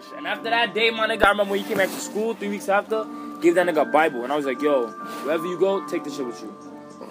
that shit. And after that day, my nigga, I remember when he came back to school three weeks after, gave that nigga a Bible. And I was like, yo, wherever you go, take this shit with you.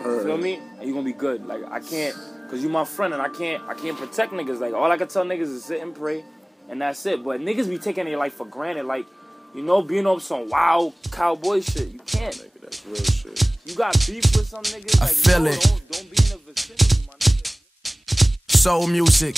You feel me? And you gonna be good. Like, I can't, cause you my friend and I can't, I can't protect niggas. Like, all I can tell niggas is sit and pray, and that's it. But niggas be taking their life for granted. Like, you know, being up some wild cowboy shit. You can't. Nigga, that's real shit. You got beef with some niggas. I feel no, it. Don't, don't be in the vicinity, my nigga. soul music.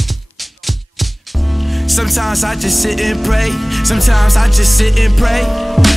Sometimes I just sit and pray. Sometimes I just sit and pray.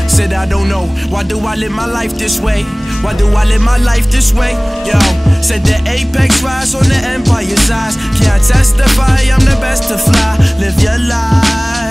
Said I don't know. Why do I live my life this way? Why do I live my life this way? Yo, said the apex rise on the empire's eyes. Can I testify I'm the best to fly? Live your life,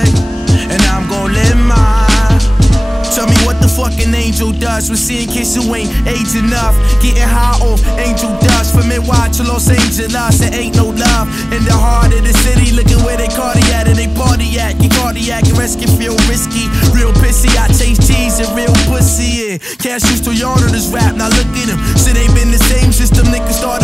when seeing kids who ain't age enough. Getting high off angel dust from NY to Los Angeles. There ain't no love in the heart of the city. Looking where they cardiac and they party at. Get cardiac and rescue feel risky. Real pissy, I chase G's and real pussy. Yeah. Cash used to yarn on this rap. Now look at him. Shit ain't been the same since them niggas started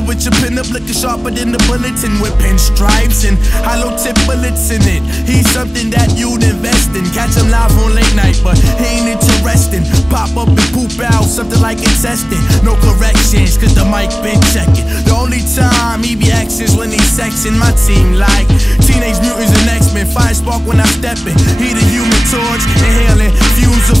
with your pin up looking sharper than the bulletin with pinstripes and hollow tip bullets in it. He's something that you'd invest in. Catch him live on late night, but he ain't interesting. Pop up and poop out, something like intestine. No corrections, cause the mic been checking. The only time he be is when he's sexing my team like Teenage Mutants and X-Men. Fire spark when I step in. He the human torch, inhaling fumes of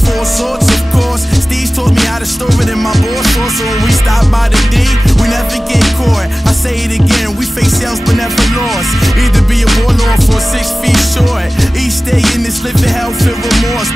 all sorts, of course. Steve taught me how to store it in my board store, so when we stop by the D,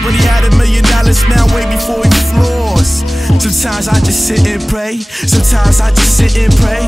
but he had a million dollar smile way before he floors. Sometimes I just sit and pray. Sometimes I just sit and pray.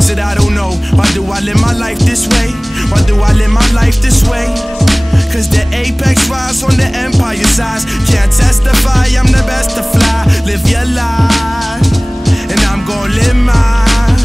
Said I don't know. Why do I live my life this way? Why do I live my life this way? Cause the apex rise on the empire's eyes. Can't testify, I'm the best to fly. Live your life, and I'm gon' live mine.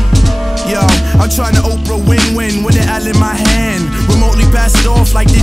Yo, I'm trying to Oprah win-win with an L in my hand. Remotely pass it off like the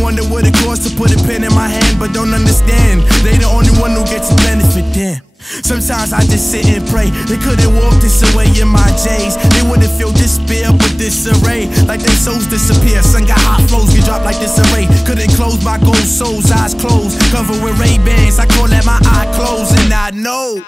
wonder what it costs to put a pen in my hand, but don't understand. They the only one who gets the benefit then. Sometimes I just sit and pray. They couldn't walk this away in my J's. They wouldn't feel despair with disarray. Like their souls disappear. Sun got hot flows, get dropped like disarray. Couldn't close my gold souls, eyes closed. Covered with Ray-Bans. I call that my eye closed. And I know.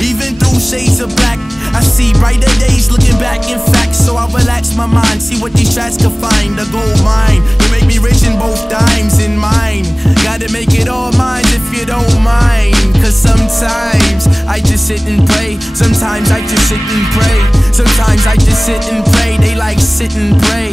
Even through shades of black, I see brighter days looking back. In fact, so I relax my mind, see what these tracks can find. A gold mine, you make me rich in both dimes in mine. Gotta make it all mine if you don't mind. Cause sometimes I just sit and pray. Sometimes I just sit and pray. Sometimes I just sit and pray. They like sit and pray.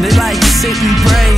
They like sit and pray.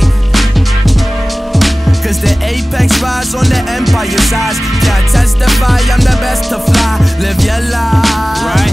Cause the apex rise on the empire's eyes. Can't testify, I'm the best to fly. Live your life. Right.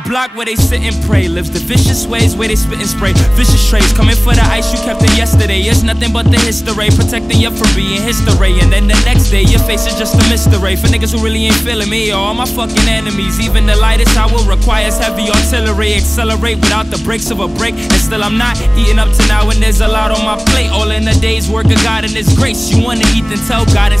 Block where they sit and pray. Lives the vicious ways where they spit and spray. Vicious trays coming for the ice you kept in yesterday. It's nothing but the history. Protecting you from being history. And then the next day, your face is just a mystery. For niggas who really ain't feeling me, or all my fucking enemies. Even the lightest hour requires heavy artillery. Accelerate without the brakes of a break. And still, I'm not eating up to now, and there's a lot on my plate. All in a day's work of God and His grace. You wanna eat, then tell God and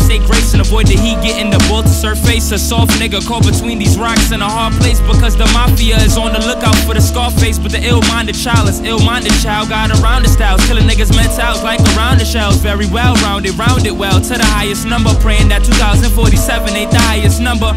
say grace and avoid the heat getting the bull to surface. A soft nigga caught between these rocks in a hard place because the mafia is on the lookout for the Scarface. But the ill-minded child is ill-minded child. Got around the styles, killing niggas' mentals like around the shells. Very well rounded, rounded well to the highest number. Praying that 2047 ain't the highest number.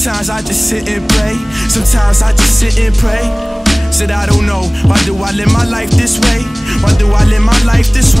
Sometimes I just sit and pray. Sometimes I just sit and pray. Said I don't know. Why do I live my life this way? Why do I live my life this way?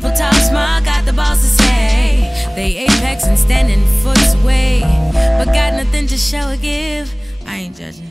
Talk smart, got the balls to say. They apex and standing foots away. But got nothing to show or give. I ain't judging.